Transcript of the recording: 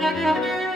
Música